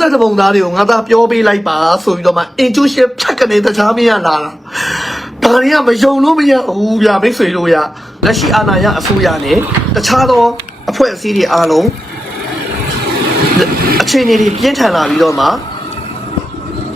32ပုံသားတွေကိုငါသာပြောပေးလိုက်ပါဆိုပြီးတော့မှ intuition ဖြတ်ကနေတခြားမရလာတာဒါတွေကမယုံလို့မရဘူးဗျမိတ်ဆွေတို့ရလက်ရှိအာဏာရအစိုးရနဲ့တခြားသောအဖွဲ့အစည်းတွေအားလုံးအခြေအနေတွေပြင်းထန်လာပြီးတော့မှ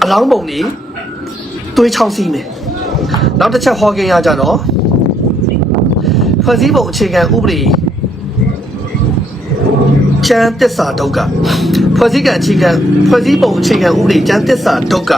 အလောင်းပုံတွေတွေးချောင်းစီးမယ်နောက်တစ်ချက်ဟောကိန်းရကြတော့ဖွဲ့စည်းပုံအခြေခံဥပဒေကျမ်းသစ္စာဒုက္ခ ဖွဲ့စည်းကအခြေခံဖွဲ့စည်းပုံအခြေခံဥပဒေကျမ်းသစ္စာဒုက္ခ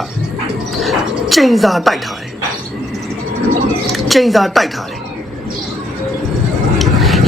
ချိန်စာတိုက်ထားတယ်ချိန်စာတိုက်ထားတယ်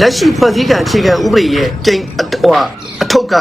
လက်ရှိဖွဲ့စည်းကအခြေခံဥပဒေရဲ့ချိန်ဟိုဟာအထုပ်က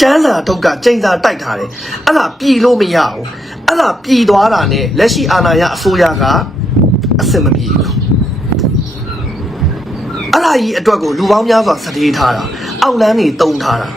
ကျမ်းစာဒုက္ခချိန်စာတိုက်ထားတယ်အဲ့ဒါပြည်လို့မရဘူးအဲ့ဒါပြည်သွားတာနဲ့လက်ရှိအာဏာရအစိုးရကအစင်မပြေဘူးအဲ့ဒါကြီးအတွက်ကိုလူပေါင်းများစွာစတေးထားတာအောက်လန်းနေတုံထားတာ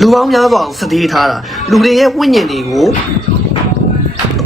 လူပေါင်းများစွာစတေးထားတာလူတွေရဲ့ဝိညာဉ်တွေကို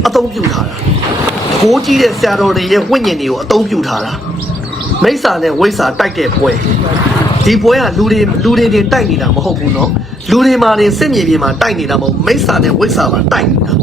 အသုံးပြုထားတာတကိုးကြီးတဲ့ဆရာတော်တွေရဲ့ဝိညာဉ်တွေကိုအသုံးပြုထားတာမိစ္ဆာနဲ့ဝိစ္ဆာတိုက်တဲ့ပွဲဒီပွဲကလူတွေလူတွေတင်တိုက်နေတာမဟုတ်ဘူးเนาะလူတွေမှာနေစစ်မြေပြင်မှာတိုက်နေတာမဟုတ်မိစ္ဆာနဲ့ဝိစ္ဆာမှာတိုက်နေတာ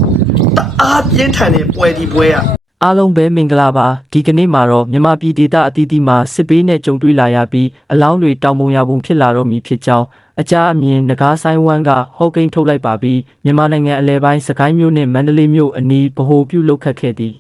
တအားပြင်းထန်တဲ့ပွဲဒီပွဲက အားလုံးပဲမင်္ဂလာပါဒီကနေ့မှာတော့မြန်မာပြည်ဒေသအသီးသီးမှာစစ်ပေးနဲ့ကြုံတွေ့လာရပြီးအလောင်းတွေတောင်ပုံရပုံဖြစ်လာတော့မည်ဖြစ်ကြောင်းအကြအမြင်ငကားဆိုင်ဝမ်ကဟော့ကိန်းထုတ်လိုက်ပါပြီးမြန်မာနိုင်ငံအလဲပိုင်းစကိုင်းမြို့နဲ့မန္တလေးမြို့အနီးဗဟိုပြုလုပ်ခတ်ခဲ့သည်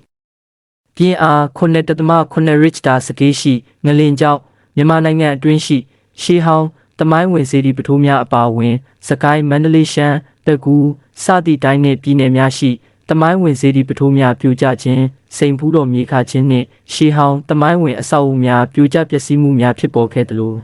ပြင်းအား9.8 Richter စကေးရှိငလင်ကျောက်မြန်မာနိုင်ငံအတွင်းရှိ ရှေးဟောင်းတမိုင်းဝင်စေတီပထိုးများအပါအဝင် စကိုင်းမန္တလေးရှမ်းတကူစသည့်တိုင်းနှင့်ပြည်နယ်များရှိ တမိုင်းဝင်စေတီပထိုးများပြိုကျခြင်းစိန်ဖူးတော်မြေခခြင်းနှင့်ရှေးဟောင်းတမိုင်းဝင်အဆောက်အဦများပြိုကျပျက်စီးမှုများဖြစ်ပေါ်ခဲ့သလို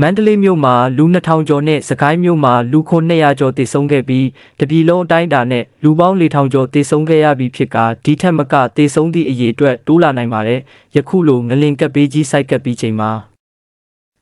မန္တလေးမြို့မှာလူ2000ကျော်နဲ့စကိုင်းမြို့မှာလူ900ကျော်တိဆုံးခဲ့ပြီးတပြည်လုံးအတိုင်းအတာနဲ့လူပေါင်း4000ကျော်တိဆုံးခဲ့ရပြီးဖြစ်ကဒီထက်မကတိဆုံးသည့်အရေအတွက်တိုးလာနိုင်ပါတယ်ယခုလိုငလင်ကပ်ပေးကြီးစိုက်ကပ်ပြီးချိန်မှာ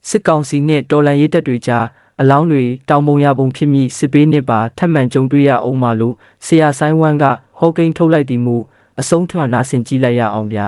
စစ်ကောင်စီနဲ့တော်လန်ရေးတပ်တွေကြား အလောင်းတွေတောင်ပုံရပုံဖြစ်မိစစ်ပေးနစ်ပါထပ်မံကြုံတွေ့ရအောင်ပါလို့ဆရာဆိုင်ဝမ်ကဟောကိန်းထုတ်လိုက်သည်မူအဆုံးထွန်းနာဆင်ကြည့်လိုက်ရအောင်ဗျာ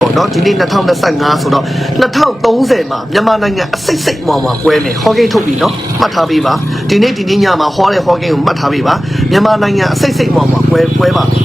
ပေါ့နော်ဒီနေ့2025ဆိုတော့2030မှာမြန်မာနိုင်ငံအစိတ်စိတ်မောင်မှာပွဲမယ်ဟောကိန်းထုတ်ပြီနော်မှတ်ထားပေးပါဒီနေ့ဒီနေ့ညမှာဟောတဲ့ဟောကိန်းကိုမှတ်ထားပေးပါမြန်မာနိုင်ငံအစိတ်စိတ်မောင်မှာပွဲပွဲပါမယ်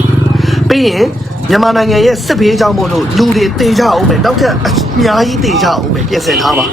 ပြီးရင်မြန်မာနိုင်ငံရဲ့စစ်ဘေးကြောင့်မို့လို့လူတွေတေကြအောင်မယ်နောက်ထပ်အများကြီးတေကြအောင်မယ်ပြင်ဆင်ထားပါ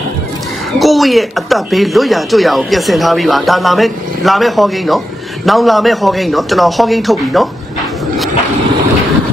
ကိုယ့်ရဲ့အသက်ဘေးလွတ်ရာကျွတ်ရာကိုပြင်ဆင်ထားပေးပါဒါလာမဲ့လာမဲ့ဟောကိန်းနော်နောက်လာမဲ့ဟောကိန်းနော်ကျွန်တော်ဟောကိန်းထုတ်ပြီနော်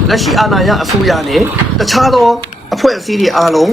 လက်ရှိအာဏာရအစိုးရနဲ့တခြားသောအဖွဲ့အစည်းတွေအားလုံး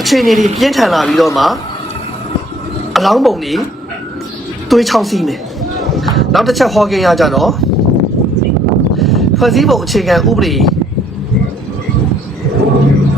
အခြေအနေတွေပြင်းထန်လာပြီးတော့မှအလောင်းပုံတွေတွေးချောင်းစီးမယ်နောက်တစ်ချက်ဟောကိန်းရကြတော့ဖွဲ့စည်းပုံအခြေခံဥပဒေ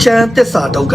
ကျမ်းသစ္စာဒုက္ခ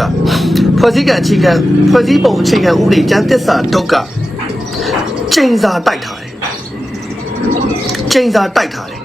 ဖွဲ့စည်းကအခြေခံဖွဲ့စည်းပုံအခြေခံဥပဒေကျမ်းသစ္စာဒုက္ခချိန်စာတိုက်ထားတယ်ချိန်စာတိုက်ထားတယ်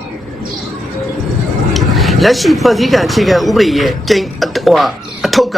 လက်ရှိဖွဲ့စည်းကအခြေခံဥပဒေရဲ့ကျင်းဟိုဟာအထုပ်က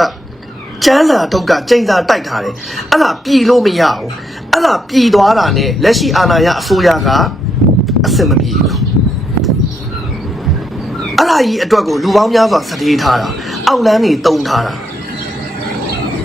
ကျန်းစာအထုပ်ကကျင်းစာတိုက်ထားတယ်အဲ့ဒါပြည်လို့မရဘူးအဲ့ဒါပြည်သွားတာနဲ့လက်ရှိအာဏာရအစိုးရကအစင်မပြေဘူး အဲ့ဒါကြီးအတွက်ကိုလူပေါင်းများစွာစတေးထားတာအောက်လန်းနေတုံထားတာ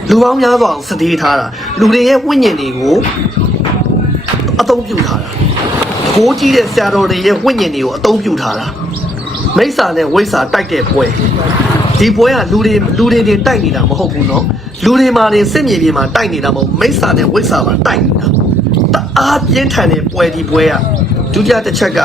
လူပေါင်းများစွာစတေးထားတာလူတွေရဲ့ဝိညာဉ်တွေကိုအသုံးပြုထားတာတကိုးကြီးတဲ့ဆရာတော်တွေရဲ့ဝိညာဉ်တွေကိုအသုံးပြုထားတာ မိစ္ဆာနဲ့ဝိစ္ဆာတိုက်တဲ့ပွဲဒီပွဲကလူတွေလူတွေတင်တိုက်နေတာမဟုတ်ဘူးเนาะလူတွေမှာနေစစ်မြေပြင်မှာတိုက်နေတာမဟုတ်မိစ္ဆာနဲ့ဝိစ္ဆာမှာတိုက်နေတာတအားပြင်းထန်တဲ့ပွဲဒီပွဲကဒုတိယတစ်ချက်က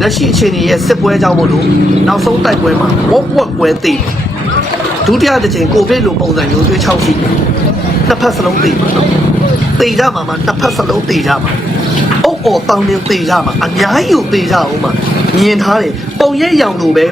လက်ရှိအခြေအနေရဲ့စစ်ပွဲကြောင့်မို့လို့နောက်ဆုံးတိုက်ပွဲမှာဝက်ဝက်ကွဲသေးဒုတိယတစ်ချိန်ကိုဗစ်လိုပုံစံမျိုးတွေးချောက်ရှိနှစ်ဖက်စလုံးသေးသေကြမှာမှာနှစ်ဖက်စလုံးသေကြမှာအုတ်အော်တောင်းနေသေကြမှာအများကြီးကိုသေကြအောင်မှာမြင်ထားတယ်ပုံရိပ်ရောင်လိုပဲ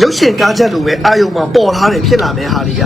ရုပ်ရှင်ကားချက်လိုပဲအာယုံမှာပေါ်ထားတယ်ဖြစ်လာမယ်ဟာတွေက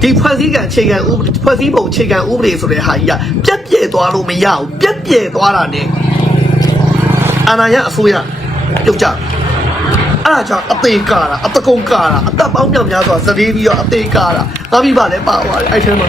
ဒီဖွဲ့စည်းကံခြေကံဥဖွဲ့စည်းပုံခြေကံဥပဒေဆိုတဲ့ဟာကြီးကပြက်ပြဲသွားလို့မရဘူးပြက်ပြဲသွားတာ ਨੇ အာဏာရအစိုးရပြုတ်ကြအဲ့ဒါကြောင့်အသေးကာတာအတကုံကာတာအသက်ပေါင်းမြောက်များစွာစတေးပြီးတော့အသေးကာတာငါမိဘလည်းပါသွားတယ်အဲ့ထဲမှာ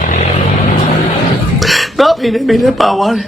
ငါဖေနဲ့မေလည်းပါသွားတယ်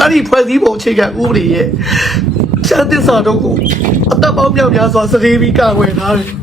အဲ့ဒီဖွဲ့စည်းပုံအခြေခံဥပဒေရဲ့ချမ်းသစ္စာတို့ကိုအသက်ပေါင်းမြောက်များစွာစတေးပြီးကာဝယ်ထားတယ်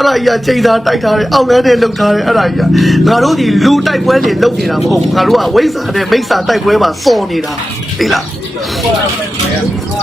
အဲ့ဒါကြီးကချိန်သာတိုက်ထားတယ်အောက်လန်းနဲ့လှုပ်ထားတယ်အဲ့ဒါကြီးကငါတို့ဒီလူတိုက်ပွဲတွေလုပ်နေတာမဟုတ်ဘူးငါတို့ကဝိဇ္ဇာနဲ့မိစ္ဆာတိုက်ပွဲမှာစော်နေတာသိလား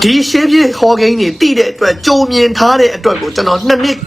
ဒီရှေးပြေဟော်ဂိမ်းတွေတိတဲ့အတွက်ကြိုမြင်ထားတဲ့အတွက်ကိုကျွန်တော်နှစ်နှစ်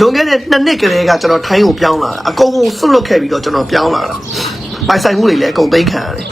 လွန်ခဲ့တဲ့နှစ်နှစ်ကလေးကကျွန်တော်ထိုင်းကိုပြောင်းလာတာအကုန်လုံးဆွတ်လွတ်ခဲ့ပြီးတော့ကျွန်တော်ပြောင်းလာတာပိုင်ဆိုင်မှုတွေလည်းအကုန်သိမ်းခံရတယ်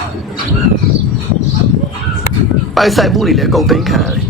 ပိုင်ဆိုင်မှုတွေလည်းအကုန်သိမ်းခံရတယ်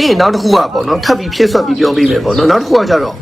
ပြီးရင်နောက်တစ်ခုကပေါ့နော်ထပ်ပြီးဖြည့်ဆွတ်ပြီးပြောပေးမယ်ပေါ့နော်နောက်တစ်ခုကကြတော့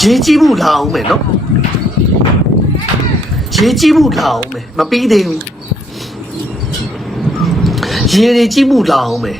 ရေးကြည့်မှုလာအောင်မယ်နော်ရေးကြည့်မှုလာအောင်မယ်မပြီးသေးဘူးရေးတွေကြည့်မှုလာအောင်မယ်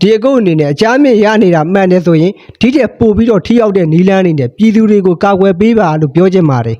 ဒီအကုတ်အနေနဲ့အကြမ်းမြင့်ရနေတာမှန်တယ်ဆိုရင်ဒီတဲ့ပို့ပြီးတော့ထိရောက်တဲ့နီလန်းအနေနဲ့ပြည်သူတွေကိုကာကွယ်ပေးပါလို့ပြောချင်ပါတယ်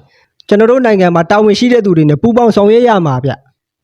ကျွန်တော်တို့နိုင်ငံမှာတာဝန်ရှိတဲ့သူတွေနဲ့ပူးပေါင်းဆောင်ရွက်ရမှာဗျ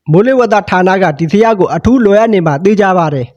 မိုးလေဝသဌာနကဒီဖျားကိုအထူးလွယ်ရနေမှာသိကြပါတယ်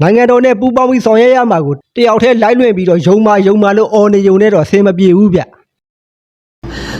နိုင်ငံတော်နဲ့ပူးပေါင်းပြီးဆောင်ရွက်ရမှာကိုတယောက်တည်းလိုက်လွင်ပြီးတော့ယုံမာယုံမာလို့အော်နေယုံနေတော့အဆင်မပြေဘူးဗျ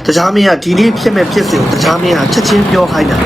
တကြားမင်းကဒီနေ့ဖြစ်မဲ့ဖြစ်စဉ်ကိုတကြားမင်းကချက်ချင်းပြောခိုင်းတာ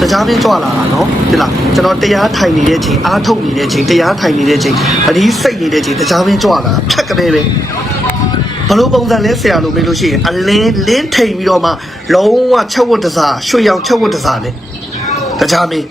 တကြားမင်းကြွလာတာနော်ဒီလားကျွန်တော်တရားထိုင်နေတဲ့ချိန်အားထုတ်နေတဲ့ချိန်တရားထိုင်နေတဲ့ချိန်အဒီစိတ်နေတဲ့ချိန်တကြားမင်းကြွလာတာဖြတ်ကလေးပဲဘလို့ပုံစံလဲဆရာလို့မေးလို့ရှိရင်အလင်းလင်းထိန်ပြီးတော့မှလုံးဝချက်ဝတ်တစားရွှေရောင်ချက်ဝတ်တစားနဲ့ တခြားမင်း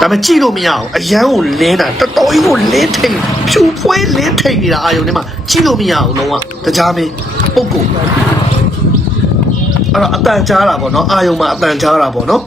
ဒါပေမဲ့ကြည့်လို့မရအောင်အရန်ကိုလင်းတာတော်တော်ကြီးကိုလင်းထိန်ဖြူဖွဲလင်းထိန်နေတာအာယုန်ထဲမှာကြည့်လို့မရအောင်လုံးဝတခြားမင်းပုတ်ကိုအဲ့တော့အတန်ကြားတာပေါ့နော်အာယုန်မှာအတန်ကြားတာပေါ့နော်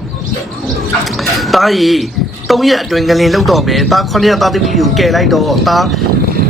တားရီ၃ရက်အတွင်းကလေးလောက်တော့မယ်တား9ရက်သားသမီးကိုကယ်လိုက်တော့တား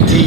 ဒီ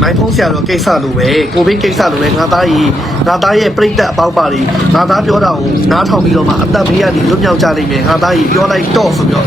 မိုင်းဖုံးဆရာတော်ကိစ္စလိုပဲကိုဗစ်ကိစ္စလိုပဲငါသားကြီးငါသားရဲ့ပြိတ္တအပေါင်းပါတွေငါသားပြောတာကိုနားထောင်ပြီးတော့မှအသက်ဘေးကနေလွတ်မြောက်ကြနိုင်မယ်ငါသားကြီးပြောလိုက်တော့ဆိုပြီးတော့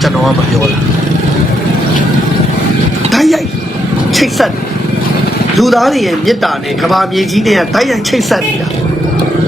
ကျွန်တော်ကမပြောလားတိုက်ရိုက်ချိတ်ဆက်လူသားတွေရဲ့မေတ္တာနဲ့ကဘာမြေကြီးတွေကတိုက်ရိုက်ချိတ်ဆက်နေတာ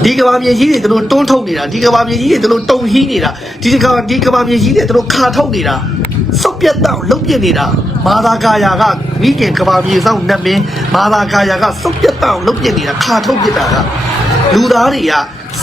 ဒီကဘာမြေကြီးတွေသူတို့တွန်းထုတ်နေတာဒီကဘာမြေကြီးတွေသူတို့တုံဟီးနေတာဒီကဘာဒီကဘာမြေကြီးတွေသူတို့ခါထုတ်နေတာ စုပ်ပြတ်တော့လုံးပြနေတာမာသာကာယာကမိခင်ကဘာမြေဆောင်နတ်မင်းမာသာကာယာကစုပ်ပြတ်တော့လုံးပြနေတာခါထုတ်ပြတာကလူသားတွေက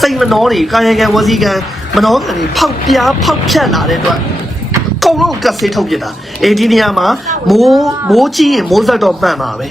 စိတ်မနှောတွေကာယကံဝစီကံမနှောကံတွေဖောက်ပြားဖောက်ဖြတ်လာတဲ့အတွက်ကုန်လုံးကတ်ဆေးထုတ်ပြတာအေဒီနေရာမှာမိုးမိုးကြီးရင်မိုးဆက်တော့မှန်ပါပဲ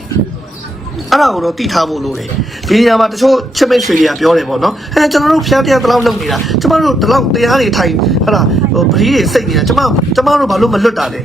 အဲ့ဒါကိုတော့တိထားဖို့လိုတယ်ဒီနေရာမှာတချို့ချစ်မိတ်ဆွေတွေကပြောတယ်ပေါ့နော်အဲကျွန်တော်တို့ဖျားတရားတလောက်လုပ်နေတာကျမတို့တလောက်တရားတွေထိုင်ဟလာဟိုပလီတွေစိတ်နေတာကျမကျမတို့ဘာလို့မလွတ်တာလဲ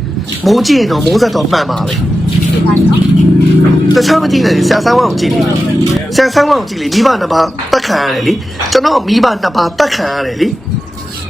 မိုးကြီးရင်တော့မိုးဆက်တော့မှန်ပါပဲတခြားမကြည့်နဲ့ဆရာဆန်းဝအောင်ကြည့်လေဆရာဆန်းဝအောင်ကြည့်လေမိဘနှစ်ပါးတက်ခံရတယ်လေကျွန်တော်မိဘနှစ်ပါးတက်ခံရတယ်လေ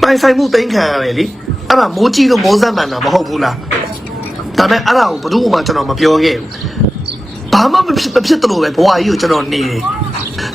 ပိုင်ဆိုင်မှုတိမ့်ခံရတယ်လေအဲ့ဒါမိုးကြီးလို့မိုးဆက်မှန်တာမဟုတ်ဘူးလားဒါပေမဲ့အဲ့ဒါကိုဘယ်သူမှကျွန်တော်မပြောခဲ့ဘူးဘာ မှမဖြစ်မဖြစ်တလို့ပဲဘဝကြီးကိုကျွန်တော်နေတယ်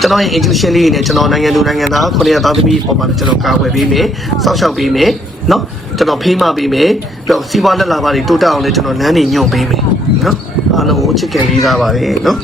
ကျွန်တော်ရဲ့ intuition လေးနဲ့ကျွန်တော်နိုင်ငံသူနိုင်ငံသားခုနှစ်ယောက်သားသမီးပုံမှာကျွန်တော်ကာဝယ်ပေးမယ်စောင့်ရှောက်ပေးမယ်နော်ကျွန်တော်ဖေးမပေးမယ်ပြီးတော့စီးပွားလက်လာပါတွေတိုးတက်အောင်လည်းကျွန်တော်လမ်းတွေညွှန်ပေးမယ်နော်အားလုံးကိုချစ်ခင်လေးစားပါတယ်နော်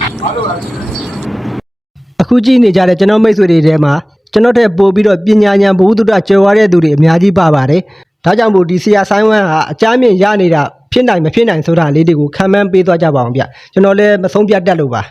အခုကြည့်နေကြတဲ့ကျွန်တော်မိတ်ဆွေတွေထဲမှာကျွန်တော်ထက်ပိုပြီးတော့ပညာဉာဏ်ဘုဟုတ္တကြွယ်ဝတဲ့သူတွေအများကြီးပါပါတယ်ဒါကြောင့်မို့ဒီဆရာဆိုင်ဝမ်ဟာအကြမ်းမြင့်ရနေတာဖြစ်နိုင်မဖြစ်နိုင်ဆိုတာလေးတွေကိုခံမှန်းပေးသွားကြပါအောင်ဗျကျွန်တော်လည်းမဆုံးပြတ်တတ်လို့ပါ